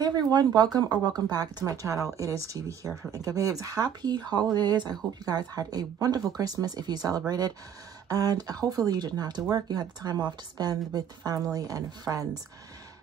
Hey everyone, welcome or welcome back to my channel. It is GB here from Income Babes. Happy holidays. I hope you guys had a wonderful Christmas if you celebrated. And hopefully you didn't have to work. You had the time off to spend with family and friends.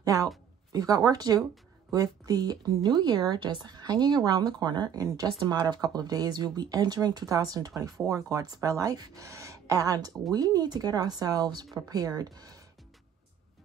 Now, we've got work to do with the new year just hanging around the corner in just a matter of a couple of days. We'll be entering 2024, God's spell life. And we need to get ourselves prepared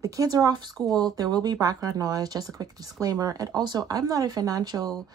the kids are off school. There will be background noise, just a quick disclaimer. And also, I'm not a financial,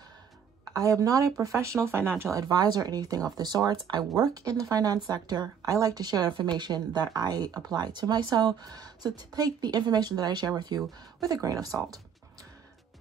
I am not a professional financial advisor or anything of the sorts. I work in the finance sector. I like to share information that I apply to myself. So to take the information that I share with you with a grain of salt.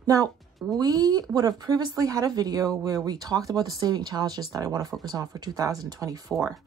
Now, we would have previously had a video where we talked about the saving challenges that I want to focus on for 2024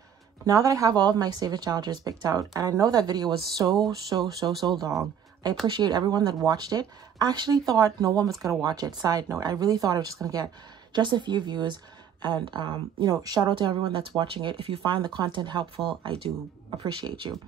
now that I have all of my saving challenges picked out, and I know that video was so, so, so, so long, I appreciate everyone that watched it. I actually thought no one was going to watch it. Side note, I really thought I was just going to get just a few views. And, um, you know, shout out to everyone that's watching it. If you find the content helpful, I do appreciate you.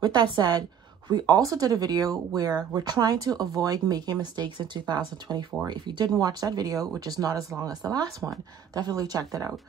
With that said, we also did a video where we're trying to avoid making mistakes in 2024. If you didn't watch that video, which is not as long as the last one, definitely check that out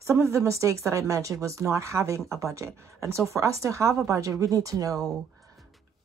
some of the mistakes that I mentioned was not having a budget. And so for us to have a budget, we need to know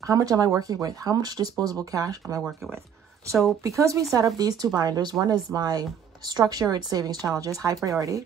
how much am I working with? How much disposable cash am I working with? So because we set up these two binders, one is my structured savings challenges, high priority.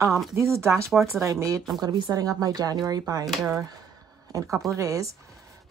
Um, these are dashboards that I made. I'm going to be setting up my January binder in a couple of days.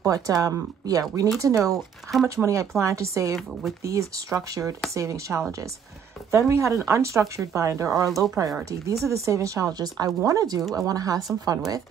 But um, yeah, we need to know how much money I plan to save with these structured savings challenges. Then we had an unstructured binder or a low priority. These are the savings challenges I want to do. I want to have some fun with.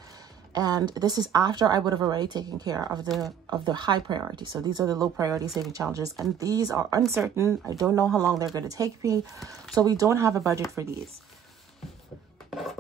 And this is after I would have already taken care of the of the high priority. So these are the low priority saving challenges. And these are uncertain. I don't know how long they're going to take me. So we don't have a budget for these.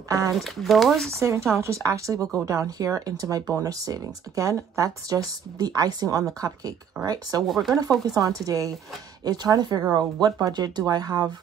And those saving challenges actually will go down here into my bonus savings. Again, that's just the icing on the cupcake. All right. So what we're going to focus on today is trying to figure out what budget do I have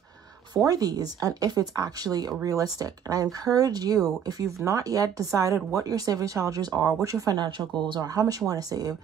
for these and if it's actually realistic. And I encourage you, if you've not yet decided what your saving challenges are, what your financial goals are, how much you want to save,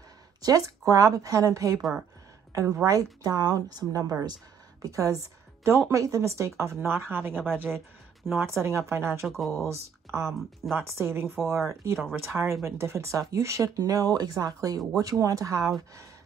just grab a pen and paper and write down some numbers because don't make the mistake of not having a budget, not setting up financial goals, um, not saving for, you know, retirement, different stuff. You should know exactly what you want to have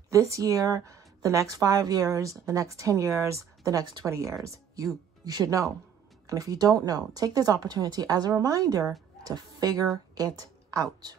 this year, the next five years, the next 10 years, the next 20 years. You, you should know. And if you don't know, take this opportunity as a reminder to figure it out.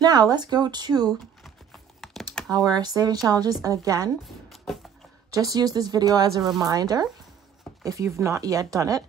Now let's go to our saving challenges. And again, just use this video as a reminder if you've not yet done it.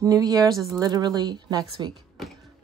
New Year's is literally next week,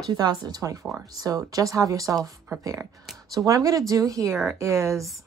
2024. So just have yourself prepared. So what I'm going to do here is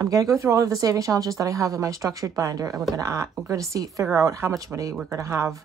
I'm going to go through all of the saving challenges that I have in my structured binder and we're going to add, we're going to see, figure out how much money we're going to have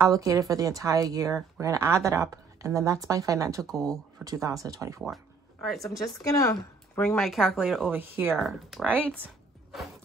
allocated for the entire year. We're going to add that up and then that's my financial goal for 2024. All right, so I'm just going to bring my calculator over here, right?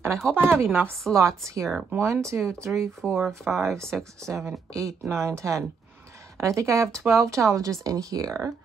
And I hope I have enough slots here. One, two, three, four, five, six, seven, eight, nine, ten. And I think I have 12 challenges in here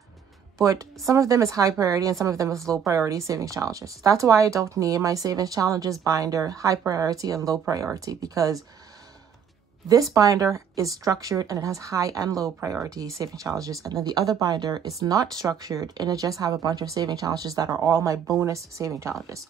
but some of them is high priority and some of them is low priority savings challenges. That's why I don't name my savings challenges binder high priority and low priority because this binder is structured and it has high and low priority saving challenges. And then the other binder is not structured and it just have a bunch of saving challenges that are all my bonus saving challenges.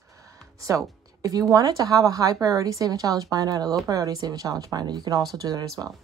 So if you wanted to have a high priority saving challenge binder and a low priority saving challenge binder, you can also do that as well.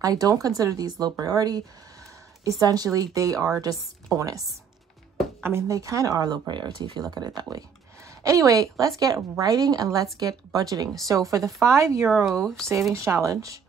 I don't consider these low priority essentially they are just bonus. I mean, they kind of are low priority if you look at it that way. Anyway, let's get writing and let's get budgeting. So for the five euro savings challenge,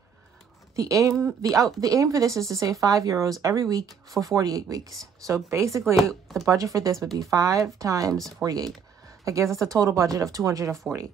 the aim the out the aim for this is to save five euros every week for 48 weeks. So basically the budget for this would be five times 48. That gives us a total budget of 240.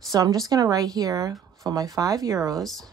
So I'm just gonna write here for my five euros,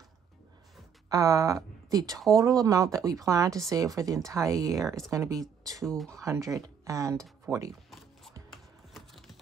uh, the total amount that we plan to save for the entire year is going to be 240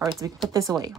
all right so we can put this away.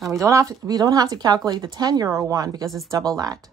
And we don't have to we don't have to calculate the 10 euro one because it's double that.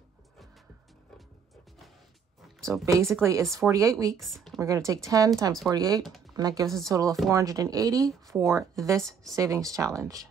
So basically it's 48 weeks. We're going to take 10 times 48 and that gives us a total of 480 for this savings challenge.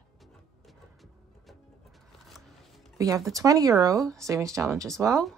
We have the 20 euro savings challenge as well.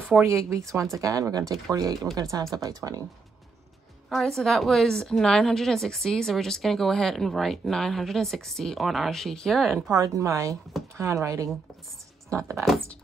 48 weeks once again. We're going to take 48 and we're going to times that by 20. All right, so that was 960. So we're just going to go ahead and write 960 on our sheet here. And pardon my handwriting. It's, it's not the best.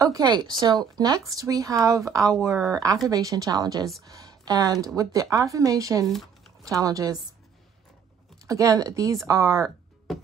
Okay, so next we have our affirmation challenges. And with the affirmation challenges, again, these are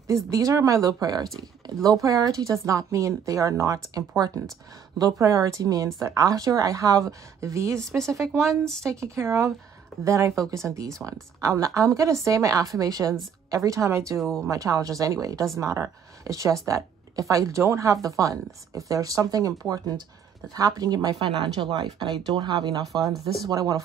these, these are my low priority. Low priority does not mean they are not important. Low priority means that after I have these specific ones taken care of, then I focus on these ones. I'm, I'm going to say my affirmations every time I do my challenges anyway. It doesn't matter. It's just that if I don't have the funds, if there's something important that's happening in my financial life and I don't have enough funds, this is what I want to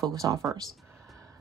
focus on first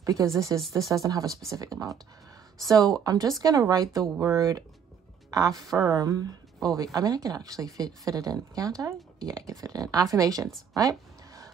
because this is this doesn't have a specific amount. So I'm just going to write the word affirm. Oh, I mean, I can actually fit, fit it in, can't I? Yeah, I can fit it in. Affirmations, right?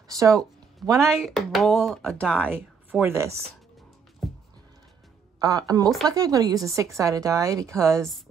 So when I roll a die for this, uh, I'm most likely going to use a six-sided die because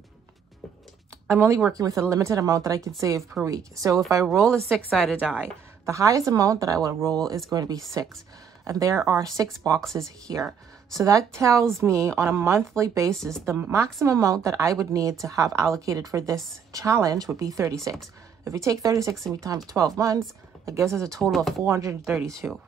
I'm only working with a limited amount that I can save per week. So if I roll a six-sided die, the highest amount that I will roll is going to be six. And there are six boxes here. So that tells me on a monthly basis, the maximum amount that I would need to have allocated for this challenge would be 36. If we take 36 and we times 12 months, that gives us a total of 432,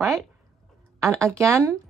right? And again,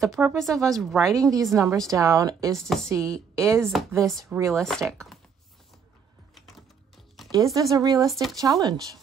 the purpose of us writing these numbers down is to see, is this realistic? Is this a realistic challenge?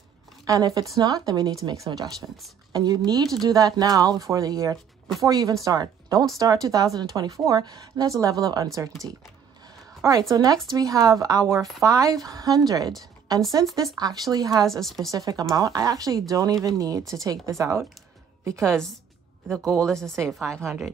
And if it's not, then we need to make some adjustments. And you need to do that now before the year before you even start. Don't start 2024, and there's a level of uncertainty. All right, so next we have our 500. And since this actually has a specific amount, I actually don't even need to take this out because the goal is to save 500.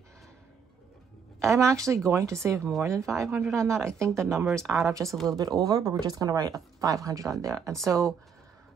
I'm actually going to save more than 500 on that. I think the numbers add up just a little bit over, but we're just going to write a 500 on there. And so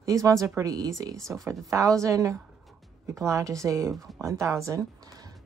these ones are pretty easy. So for the 1,000, we plan to save 1,000.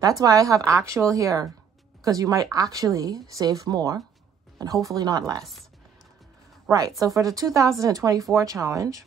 That's why I have actual here because you might actually save more and hopefully not less. Right, so for the 2024 challenge,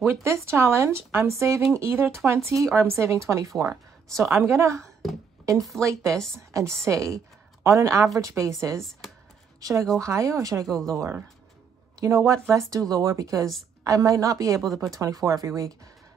with this challenge, I'm saving either 20 or I'm saving 24. So I'm to inflate this and say on an average basis, should I go higher or should I go lower? You know what? Let's do lower because I might not be able to put 24 every week.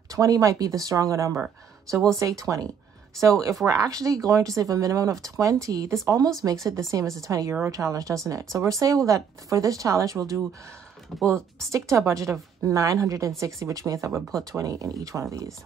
20 might be the stronger number. So we'll say 20. So if we're actually going to save a minimum of 20, this almost makes it the same as the 20 euro challenge, doesn't it? So we're saying that for this challenge, we'll do, we'll stick to a budget of 960, which means that we'll put 20 in each one of these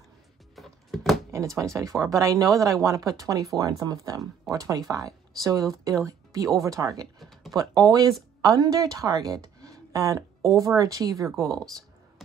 in the 2024. But I know that I want to put 24 in some of them or 25. So it'll, it'll be over target, but always under target and overachieve your goals.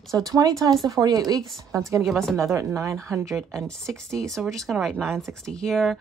So 20 times the 48 weeks, that's going to give us another 960. So we're just going to write 960 here,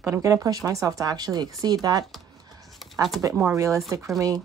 but I'm going to push myself to actually exceed that. That's a bit more realistic for me.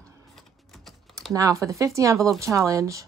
Now for the 50 envelope challenge,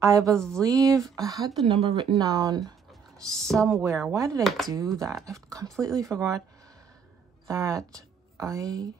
I believe I had the number written down somewhere. Why did I do that? I completely forgot that I,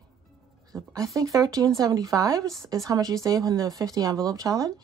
I think 1375 is, is how much you save on the 50 envelope challenge.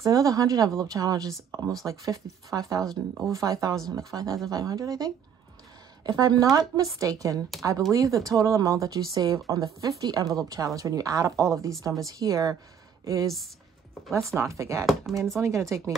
Because I know the 100 envelope challenge is almost like 55,000, over 5,000, like 5,500, I think. If I'm not mistaken, I believe the total amount that you save on the 50 envelope challenge when you add up all of these numbers here is, let's not forget. I mean, it's only going to take me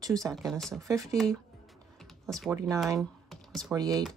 two seconds. So 50 plus 49 plus 48,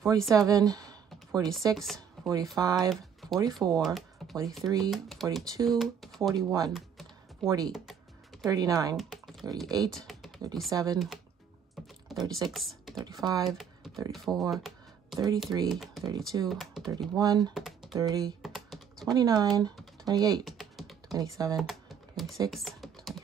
47, 46, 45, 44, 43, 42, 41, 40, 39, 38, 37, 36, 35, 34, 33, 32, 31, 30, 29, 28, 27, 26,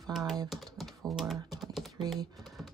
25, 24, 23,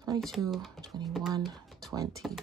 22, 21, 20,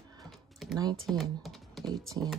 19, 18,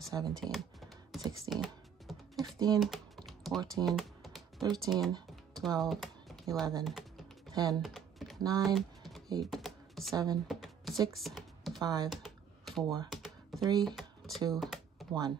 17, 16, 15, 14, 13, 12, 11, 10, 9, 8, 7, 6, 5, 4, 3, 2, 1.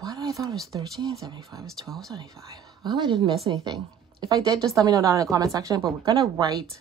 why did I thought it was 1375? It was 1275. I hope I didn't miss anything. If I did, just let me know down in the comment section. But we're going to write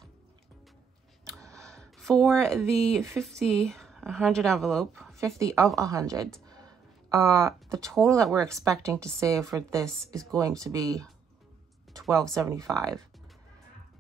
for the 50, 100 envelope, 50 of 100. Uh, the total that we're expecting to save for this is going to be 1275.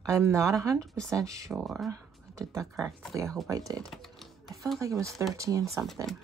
I'm not 100% sure I did that correctly. I hope I did. I felt like it was 13 something.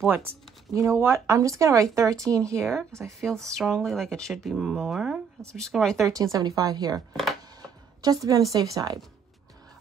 But you know what? I'm just going to write 13 here because I feel strongly like it should be more. So I'm just going to write 1375 here just to be on the safe side.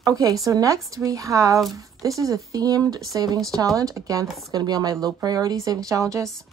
Okay, so next we have, this is a themed savings challenge. Again, this is going to be on my low priority savings challenges.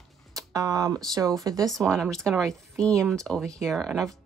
Um, so for this one, I'm just going to write themed over here. And I've,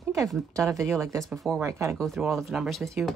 I think I've done a video like this before where I kind of go through all of the numbers with you.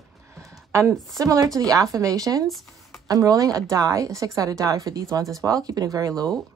And similar to the affirmations, I'm rolling a die, a six-sided die for these ones as well, keeping it very low.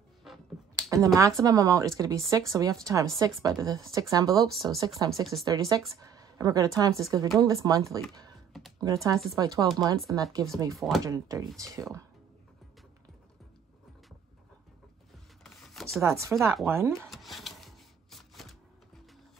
And the maximum amount is going to be six, so we have to times six by the six envelopes. So six times six is 36. And we're going to times this because we're doing this monthly. We're going to times this by 12 months, and that gives me 432. So that's for that one.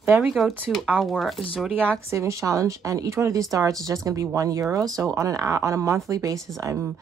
Then we go to our Zodiac Savings Challenge, and each one of these stars is just going to be one euro. So on an on a monthly basis, I'm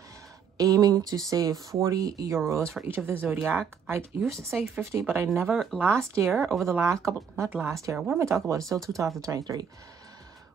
aiming to save 40 euros for each of the Zodiac. I used to say 50, but I never, last year, over the last couple, not last year, what am I talking about? It's still 2023.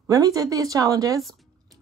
When we did these challenges,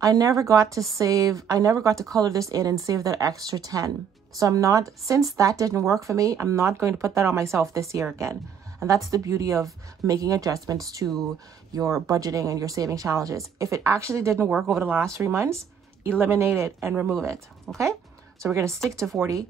I never got to save, I never got to color this in and save that extra 10. So I'm not, since that didn't work for me, I'm not going to put that on myself this year again. And that's the beauty of making adjustments to your budgeting and your saving challenges. If it actually didn't work over the last three months, eliminate it and remove it, okay? So we're gonna stick to 40,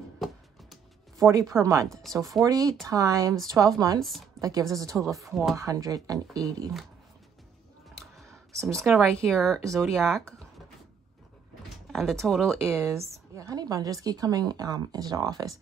40 per month. So 40 times 12 months, that gives us a total of 480. So I'm just gonna write here Zodiac. And the total is, yeah, honey bun just keep coming um, into the office.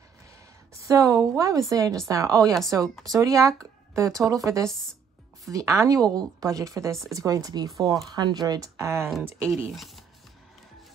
So what I was saying just now, oh yeah, so Zodiac, the total for this, for the annual budget for this is going to be 480.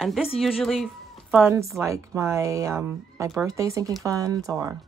And this usually funds like my um my birthday sinking funds or,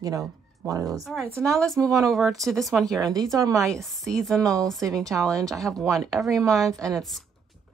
you know, one of those. All right, so now let's move on over to this one here. And these are my seasonal saving challenge. I have one every month and it's,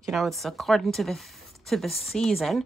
you know, it's according to the to the season.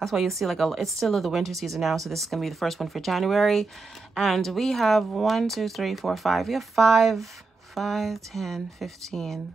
That's why you see like a, it's still the winter season now. So this is going to be the first one for January. And we have one, two, three, four, five. We have five, five, 10, 15.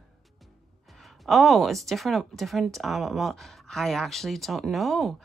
Oh, it's different, different um, amount. I actually don't know.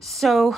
So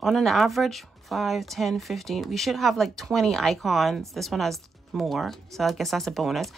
on an average, 5, 10, 15, we should have like 20 icons. This one has more. So I guess that's a bonus.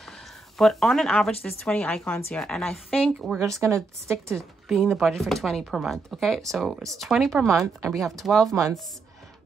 But on an average, there's 20 icons here. And I think we're just going to stick to being the budget for 20 per month. Okay, so it's 20 per month and we have 12 months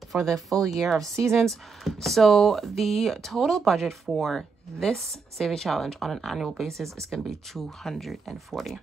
for the full year of seasons. So the total budget for this saving challenge on an annual basis is going to be 240.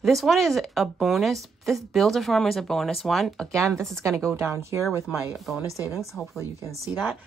This one is a bonus. This build a farm is a bonus one. Again, this is going to go down here with my bonus savings. Hopefully you can see that.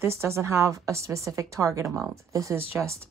This doesn't have a specific target amount. This is just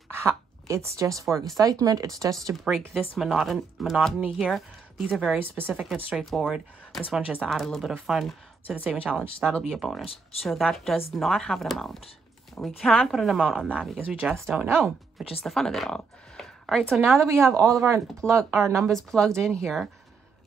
it's just for excitement. It's just to break this monoton monotony here. These are very specific and straightforward. This one's just to add a little bit of fun to the saving challenge. That'll be a bonus. So that does not have an amount. We can't put an amount on that because we just don't know, which is the fun of it all. All right, so now that we have all of our plug our numbers plugged in here,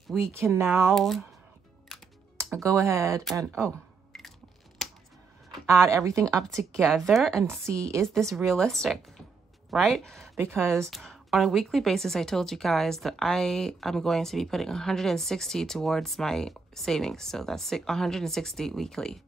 we can now go ahead and oh add everything up together and see is this realistic? Right? Because on a weekly basis, I told you guys that I am going to be putting 160 towards my savings. So that's 160 weekly.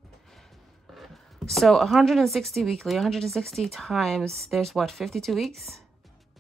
So 160 weekly, 160 times, there's what, 52 weeks?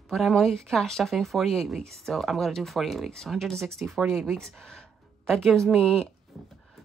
But I'm only cash stuffing 48 weeks. So I'm going to do 48 weeks. So 160, 48 weeks. That gives me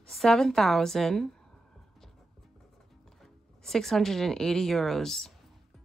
7,680 euros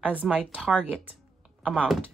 as my target amount.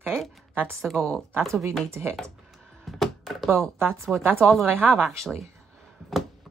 Okay, that's the goal. That's what we need to hit. Well, that's what that's all that I have actually,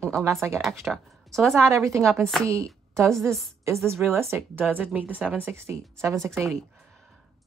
unless I get extra. So let's add everything up and see, does this, is this realistic? Does it meet the 760, 7680?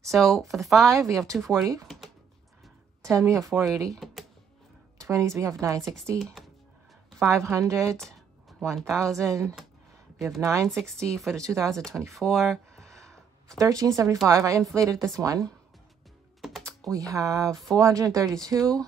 So for the five, we have 240. 10, we have 480. 20s, we have 960. 500, 1000. We have 960 for the 2024. 1375, I inflated this one. We have 432.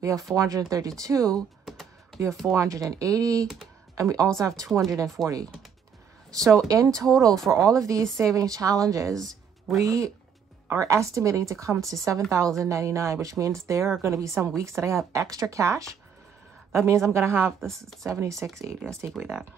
We have 432. We have 480. And we also have 240. So in total, for all of these saving challenges, we are estimating to come to 7,099, which means there are going to be some weeks that I have extra cash. That means I'm going to have this is 7680. Let's take away that.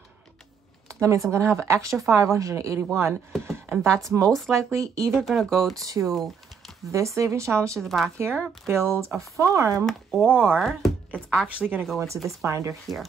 That means I'm going to have extra 581. And that's most likely either going to go to this saving challenge to the back here, build a farm, or it's actually going to go into this binder here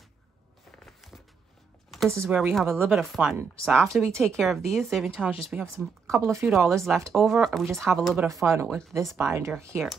this is where we have a little bit of fun. So after we take care of these saving challenges, we have some couple of few dollars left over and we just have a little bit of fun with this binder here.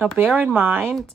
Now bear in mind,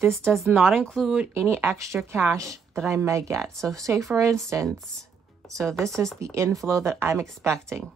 this does not include any extra cash that I may get. So say for instance, so this is the inflow that I'm expecting.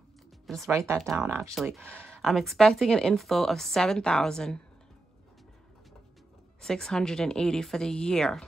Just write that down actually. I'm expecting an inflow of 7,680 for the year.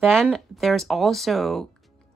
Then there's also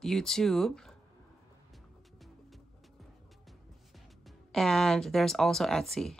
YouTube. And there's also Etsy.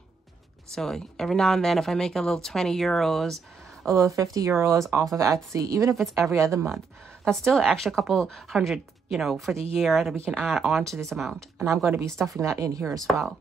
So every now and then, if I make a little 20 euros, a little 50 euros off of Etsy, even if it's every other month, that's still an extra couple hundred, you know, for the year that we can add on to this amount. And I'm going to be stuffing that in here as well.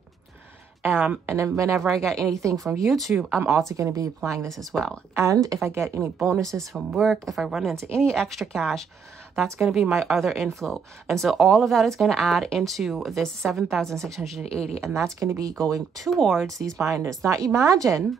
Um, and then whenever I get anything from YouTube, I'm also going to be applying this as well. And if I get any bonuses from work, if I run into any extra cash, that's going to be my other inflow. And so all of that is going to add into this 7,680. And that's going to be going towards these binders. Now imagine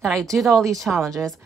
that I did all these challenges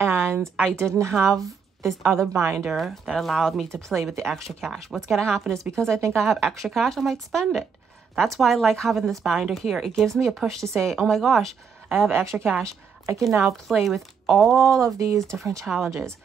and I didn't have this other binder that allowed me to play with the extra cash. What's going to happen is because I think I have extra cash, I might spend it. That's why I like having this binder here. It gives me a push to say, oh my gosh, I have extra cash. I can now play with all of these different challenges.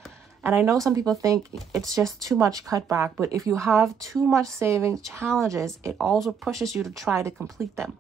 And I know some people think it's just too much cutback, but if you have too much saving challenges, it also pushes you to try to complete them.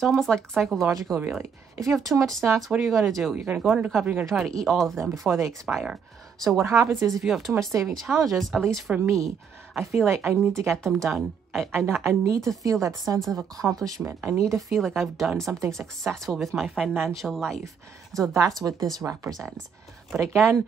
It's almost like psychological, really. If you have too much snacks, what are you going to do? You're going to go into the cupboard, you're going to try to eat all of them before they expire. So what happens is if you have too much saving challenges, at least for me, I feel like I need to get them done. I, I, I need to feel that sense of accomplishment. I need to feel like I've done something successful with my financial life. so that's what this represents. But again,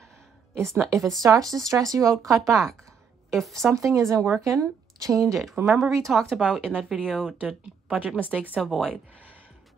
it's not if it starts to stress you out, cut back. If something isn't working, change it. Remember we talked about in that video the budget mistakes to avoid.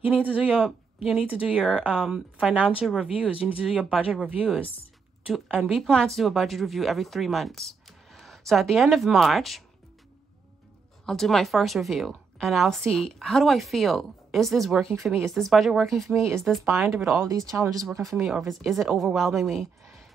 You need to do your you need to do your um, financial reviews. You need to do your budget reviews. Do and we plan to do a budget review every three months. So at the end of March, I'll do my first review and I'll see how do I feel? Is this working for me? Is this budget working for me? Is this binder with all these challenges working for me? Or is, is it overwhelming me?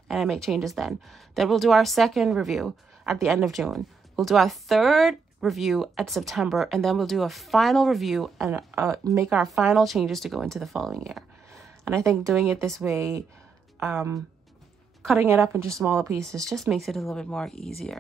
And I make changes then. Then we'll do our second review at the end of June. We'll do our third review at September, and then we'll do a final review and uh, make our final changes to go into the following year. And I think doing it this way, um, cutting it up into smaller pieces, just makes it a little bit more easier.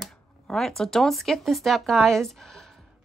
All right, so don't skip this step, guys.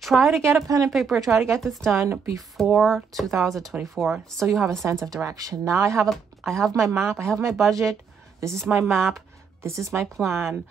Try to get a pen and paper, try to get this done before 2024 so you have a sense of direction. Now I have a I have my map, I have my budget. This is my map. This is my plan.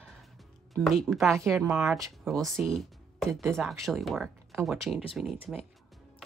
Meet me back here in March where we'll see did this actually work and what changes we need to make.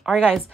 All right, guys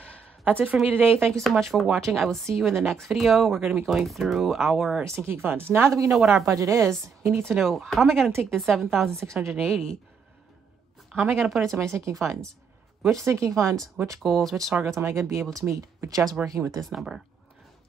that's it for me today. Thank you so much for watching. I will see you in the next video. We're going to be going through our sinking funds. Now that we know what our budget is, we need to know how am I going to take this 7,680? How am I going to put it to my sinking funds? Which sinking funds, which goals, which targets am I going to be able to meet with just working with this number?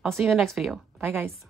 I'll see you in the next video. Bye, guys.